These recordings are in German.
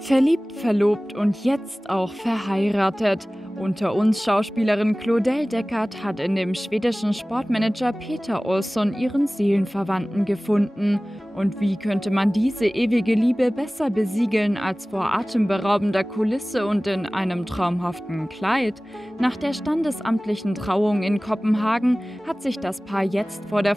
Verliebt, verlobt und jetzt auch verheiratet. Unter uns Schauspielerin Claudel Deckert hat in dem schwedischen Sportmanager Peter Olsson ihren Seelenverwandten gefunden. Und wie könnte man diese ewige Liebe besser besiegeln als vor atemberaubender Kulisse und in einem traumhaften Kleid? Nach der standesamtlichen Trauung in Kopenhagen hat sich das Paar jetzt vor der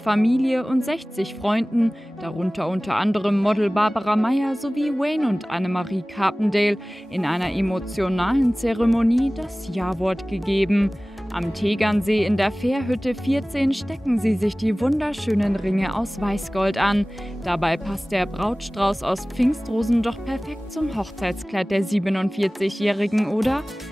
Familie und 60 Freunden, darunter unter anderem Model Barbara Meyer sowie Wayne und Annemarie Carpendale, in einer emotionalen Zeremonie das ja-Wort gegeben. Am Tegernsee in der Fährhütte 14 stecken sie sich die wunderschönen Ringe aus Weißgold an. Dabei passt der Brautstrauß aus Pfingstrosen doch perfekt zum Hochzeitskleid der 47-Jährigen, oder?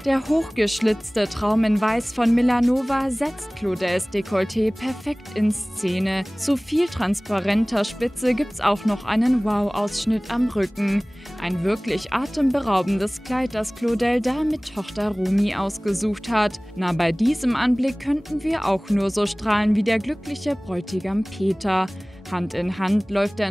Der hochgeschlitzte Traum in Weiß von Milanova setzt Claudels Dekolleté perfekt in Szene. Zu viel transparenter Spitze gibt's auch noch einen Wow-Ausschnitt am Rücken. Ein wirklich atemberaubendes Kleid, das Claudel da mit Tochter Rumi ausgesucht hat. Na, bei diesem Anblick könnten wir auch nur so strahlen wie der glückliche Bräutigam Peter. Hand in Hand läuft der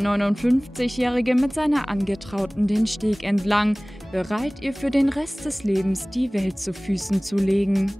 59-Jährige mit seiner Angetrauten den Steg entlang, bereit ihr für den Rest des Lebens die Welt zu Füßen zu legen.